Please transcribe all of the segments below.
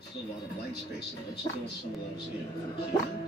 Still a lot of white spaces, but still some of those, you know, for human.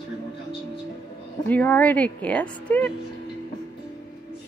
Three more consonants, one more vowel. You already guessed it?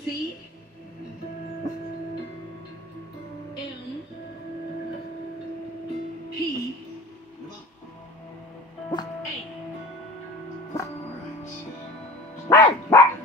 C M P A. All right.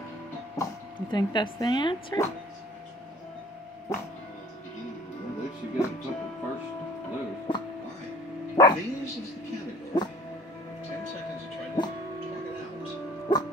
You think that's the answer? At least you get to put the first letter. All right. These is the category. Ten seconds to try to talk it out.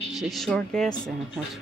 She's sure guessing. That's-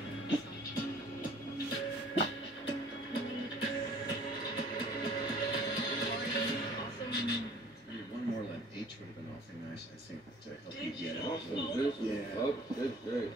Maybe one more line. H would have been awfully nice, I think, to help you get it. Also, this is, Yeah. good, great.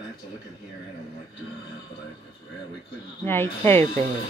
I have to look in here. I don't like Nay, Kobe.